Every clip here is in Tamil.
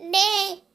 டே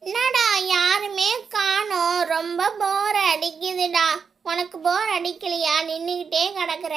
என்னடா யாருமே காணோம். ரொம்ப போர் அடிக்குதுடா. உனக்கு போர் அடிக்கலையா? நின்றுக்கிட்டே கிடக்குற.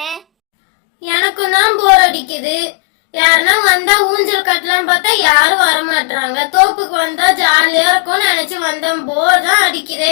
எனக்கும் தான் போர் அடிக்குது. யாருன்னா வந்தா ஊஞ்சல் கட்டலாம் பார்த்தா யாரும் வர மாட்டாங்க தோப்புக்கு வந்தா ஜாலியா இருக்கும்னு நினைச்சு வந்தேன். போர் தான் அடிக்குது.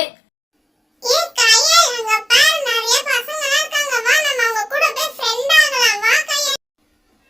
நிறைய பசங்க இருக்காங்க. வா நம்ம அவங்க கூட போய் ஃப்ரெண்ட் ஆகலாம். வா கையல்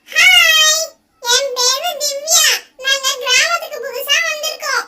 ஹாய் என் பேரு திவ்யா நாங்க கிராமத்துக்கு புதுசா வந்திருக்கோம்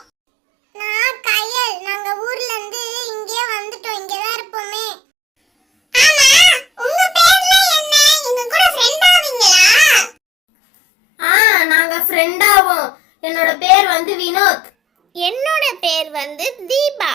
நான் கையல் நாங்க ஊர்ல இருந்து இங்கே வந்துட்டோம் இங்க தான் இருப்போமே ஆமா உங்க பேர்ல என்ன எங்க கூட ஃப்ரெண்ட் ஆவீங்களா ஆ நாங்க ஃப்ரெண்ட் ஆவோம் என்னோட பேர் வந்து வினோத் என்னோட பேர் வந்து தீபா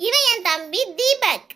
இவன் என் தம்பி தீபக்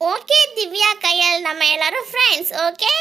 ஓகே திவ்யா கையல் நம்ம எல்லாரும் ஃப்ரெண்ட்ஸ் ஓகே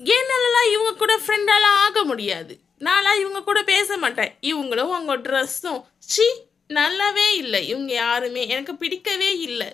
என்னாலலாம் இவங்க கூட ஃப்ரெண்டாலாம் ஆக முடியாது? நான்லாம் இவங்க கூட பேச மாட்டேன். இவங்களும் அவங்க ட்ரெஸ்ஸும் சி நல்லாவே இல்லை. இவங்க யாருமே எனக்கு பிடிக்கவே இல்லை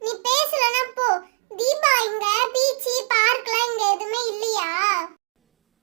நீ பேசலனா போ தீபா இங்க பீச் பார்க்லாம் இங்க எதுவுமே இல்லையா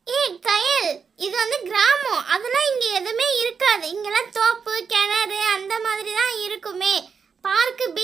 ஏய் கயல் இது வந்து கிராமம் அதெல்லாம் இங்க எதுவுமே இருக்காது இங்கெல்லாம் தோப்பு கிணறு அந்த மாதிரி தான் இருக்குமே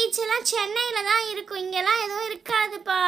பார்க்கு பீச் எல்லாம் சென்னையில தான் இருக்கும். இங்கெல்லாம் எதுவும் இருக்காதுப்பா.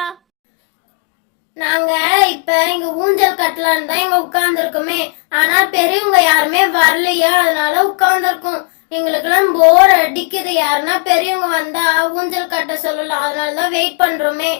நாங்க இப்ப இங்க ஊஞ்சல் கட்டலான்னு தான் இங்க உட்கார்ந்துருக்கோமே. ஆனா பெரியவங்க யாருமே வரலையா. அதனால உட்கார்ந்துருக்கோம். எங்களுக்கெல்லாம் போர் அடிக்குது. யாருன்னா பெரியவங்க வந்தா ஊஞ்சல் கட்ட சொல்லலாம் அதனால தான் வெயிட் பண்றோமே.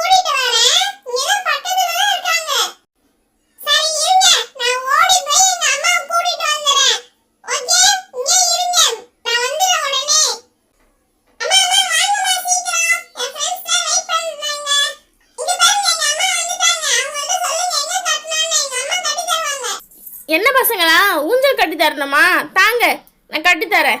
என்ன பசங்களா? ஊஞ்சல் கட்டி தரணுமா? தாங்க நான் கட்டி தரேன்.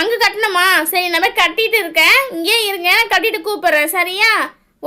அங்கே கட்டணுமா? சரி நான் போய் கட்டிட்டு இருக்கேன். இங்கே இருங்க நான் கட்டிட்டு கூப்பிடுறேன் சரியா?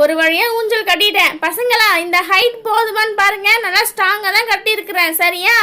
ஒரு வழியாக ஊஞ்சல் கட்டிட்டேன். பசங்களா இந்த ஹைட் போதுமான்னு பாருங்க. நல்லா ஸ்ட்ராங்காக தான் கட்டியிருக்கிறேன் சரியா?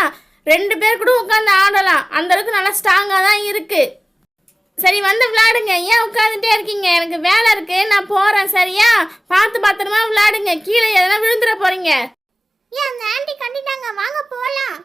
ரெண்டு பேர் கூட உட்காந்து ஆடலாம். அந்த அளவுக்கு நல்லா ஸ்ட்ராங்காக தான் இருக்கு. சரி வந்து விளையாடுங்க. ஏன் உட்காந்துட்டே இருக்கீங்க? எனக்கு வேலை இருக்கு. நான் போகிறேன் சரியா? பார்த்து பத்திரமா விளையாடுங்க. கீழே எதனா விழுந்துட போறீங்க. ஏன் அந்த ஆண்டி கட்டிட்டாங்க வாங்க போலாம்.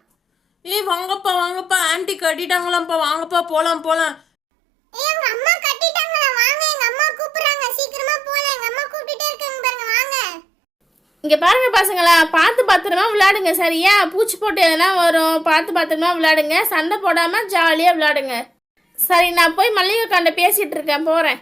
ஏய் வாங்கப்பா வாங்கப்பா. ஆன்ட்டி கட்டிட்டாங்களாம்ப்பா. வாங்கப்பா போலாம் போலாம். ஏய் உங்க அம்மா கட்டிட்டாங்களா? வாங்க எங்க அம்மா கூப்பிடுறாங்க. சீக்கிரமா போலாம். எங்க அம்மா கூப்பிட்டுட்டே இருக்காங்க பாருங்க வாங்க. இங்க பாருங்க பசங்களா பார்த்து பத்திரமா விளையாடுங்க சரியா? பூச்சி போட்டு எதனா வரும் பார்த்து பத்திரமா விளையாடுங்க. சண்டை போடாம ஜாலியா விளையாடுங்க. சரி நான் போய் மல்லிகை காண்ட பேசிட்டு இருக்கேன் போறேன்.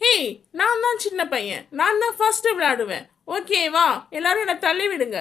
ஹேய் நான் தான் சின்ன பையன். நான் தான் ஃபர்ஸ்ட் விளையாடுவேன். ஓகேவா எல்லாரும் என்னை தள்ளி விடுங்க.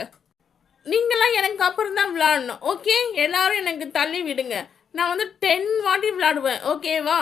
நீங்களாம் எனக்கு அப்புறம் தான் விளையாடணும் ஓகே எல்லாரும் எனக்கு தள்ளி விடுங்க. நான் வந்து டென் வாட்டி விளையாடுவேன் ஓகேவா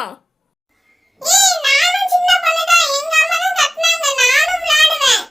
ஏய் நானும் சின்ன பொண்ணு தான். எங்க அம்மா தான் கட்டினாங்க நானும் விளையாடுவேன்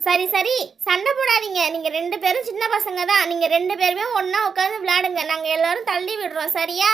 சரி சரி. சண்டை போடாதீங்க. நீங்க ரெண்டு பேரும் சின்ன பசங்க தான். நீங்க ரெண்டு பேருமே ஒண்ணா உட்கார்ந்து விளையாடுங்க நாங்க எல்லாரும் தள்ளி விடுறோம். சரியா?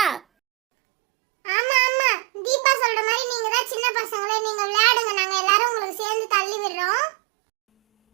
ஆமா ஆமா. தீபா சொல்ற மாதிரி நீங்க தான் சின்ன பசங்களே. நீங்க விளையாடுங்க நாங்க எல்லாரும் உங்களுக்கு சேர்ந்து தள்ளி விடுறோம்.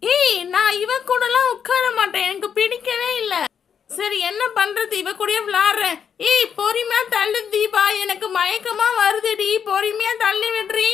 ஏய் நான் இவ கூடலாம் உட்கார மாட்டேன். எனக்கு பிடிக்கவே இல்லை. சரி என்ன பண்றது? இவ கூடயே விளாடுறேன். ஏய் பொறுமையா தள்ளு தீபா. எனக்கு மயக்கமா வருதுடி. பொறுமையா தள்ளி விடுறீ.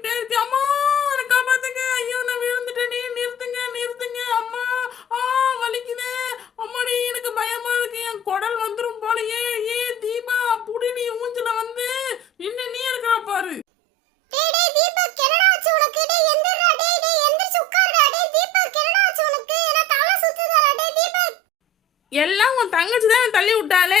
எல்லாம் உன் தங்கச்சி தான் தள்ளி விட்டாலே?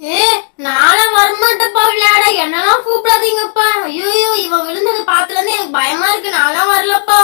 ஏ நானும் வரமாட்டேப்பா விளையாட. என்னெல்லாம் கூப்பிடாதீங்கப்பா. ஐயோ இவன் விழுந்தது பார்த்துல இருந்து எனக்கு பயமா இருக்கு. நான்லாம் வரலப்பா.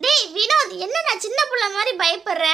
டேய் வினோத் என்னடா சின்ன புள்ள மாதிரி பயப்படுற?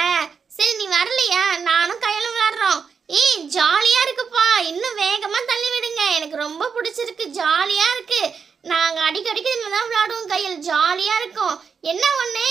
சரி நீ வரலையா? நானும் கையில விளையாடுறோம். ஏய் ஜாலியா இருக்குப்பா. இன்னும் வேகமா தள்ளி விடுங்க. எனக்கு ரொம்ப பிடிச்சிருக்கு. ஜாலியா இருக்கு. நாங்க அடிக்க அடிக்க அடிக்க இதில் தான் விளையாடுவோம் கையில். ஜாலியாக இருக்கும். என்ன ஒன்று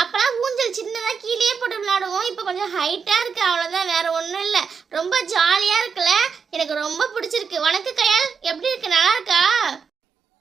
அப்போலாம் ஊஞ்சல் சின்னதாக கீழே போட்டு விளையாடுவோம். இப்போ கொஞ்சம் ஹைட்டாக இருக்குது அவ்வளோதான் வேறு ஒன்றும் இல்லை. ரொம்ப ஜாலியாக இருக்குல்ல எனக்கு ரொம்ப பிடிச்சிருக்கு. உனக்கு கையால். எப்படி இருக்கு? நல்லா இருக்கா?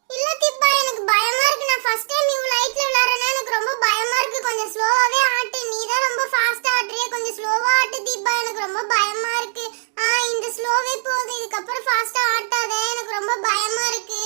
இல்ல தீபா எனக்கு பயமா இருக்கு. நான் ஃபர்ஸ்ட் டைம் இவ்வளவு லைட்டில் விளையாடுறேன்னா எனக்கு ரொம்ப பயமா இருக்கு. கொஞ்சம் ஸ்லோவாவே ஆட்டு. நீ தான் ரொம்ப ஃபாஸ்டா ஆட்டுறியே. கொஞ்சம் ஸ்லோவா ஆட்டு தீபா. எனக்கு ரொம்ப பயமா இருக்கு ஆ இந்த ஸ்லோவே போதும் இதுக்கப்புறம் ஃபாஸ்டா ஆட்டாத எனக்கு ரொம்ப பயமா இருக்கு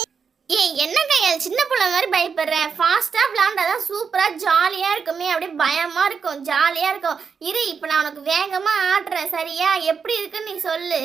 ஏய் என்ன கையால் சின்ன பிள்ளை மாதிரி பயப்படுறேன் ஃபாஸ்ட்டாக விளாண்டாதான் சூப்பராக ஜாலியாக இருக்குமே. அப்படியே பயமாக இருக்கும். ஜாலியாக இருக்கும். இரு இப்போ நான் உனக்கு வேகமாக ஆடுறேன் சரியா? எப்படி இருக்குன்னு நீ சொல்லு.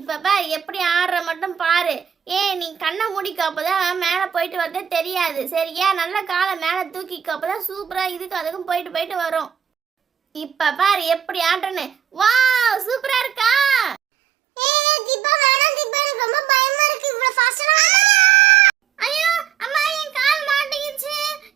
இப்போ பார் எப்படி ஆடுற மட்டும் பாரு. ஏய் நீ கண்ணை மூடிக்க அப்பதான் மேலே போயிட்டு வரதே தெரியாது. சரியா? நல்ல காலை மேலே தூக்கிக்க அப்பதான் சூப்பராக இதுக்கு அதுக்கும் போயிட்டு போயிட்டு வரும். இப்போ பாரு எப்படி ஆடுறேன்னு வா சூப்பராக இருக்கா? ஏய் தீபா வேணாம் தீபா எனக்கு ரொம்ப பயமா இருக்கு. இவ்வளவு ஃபாஸ்டா ஐயோ அம்மா என் கால் மாட்டிக்கிச்சு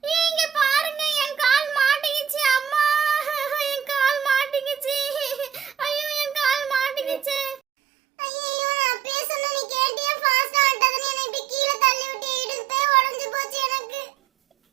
ஏய், இங்க பாருங்க என் கால் மாட்டிக்கிச்சு அம்மா என் கால் மாட்டிக்கிச்சு ஐயோ என் கால் மாட்டிக்கிச்சு ஐயோ நான் அப்பயே சொன்ன நீ கேட்டியா ஃபாஸ்டா ஆட்டாதன்னு என்னை இப்படி கீழே தள்ளி விட்டு இடுப்பே உடைஞ்சு போச்சு எனக்கு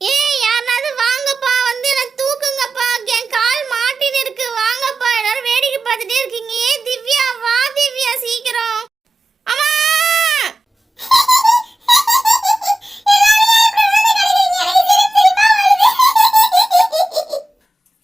ஏய் யாராவது வாங்கப்பா வந்து என்ன தூக்குங்கப்பா என் கால் மாட்டின்னு இருக்கு வாங்கப்பா எல்லாரும் வேடிக்கை பார்த்துட்டே இருக்கீங்க ஏய் திவ்யா வா திவ்யா சீக்கிரம் அம்மா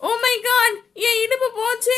ஓ மை காட் என் இடுப்பு போச்சு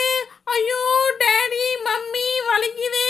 ஐயோ டேடி மம்மி வலிக்குது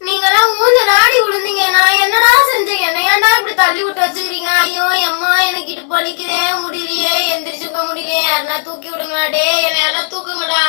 நீங்களாம் ஊஞ்சல் ஆடி விழுந்தீங்க நான் என்னடா செஞ்சேன் என்ன ஏன்டா இப்படி தள்ளி விட்டு வச்சுக்கிறீங்க. ஐயோ அம்மா எனக்கு இட்டு வலிக்குதே. முடியலையே. எந்திரிச்சுக்க முடியலையே. யாருன்னா தூக்கி விடுங்களா? டே என்ன யாரா தூக்குங்களா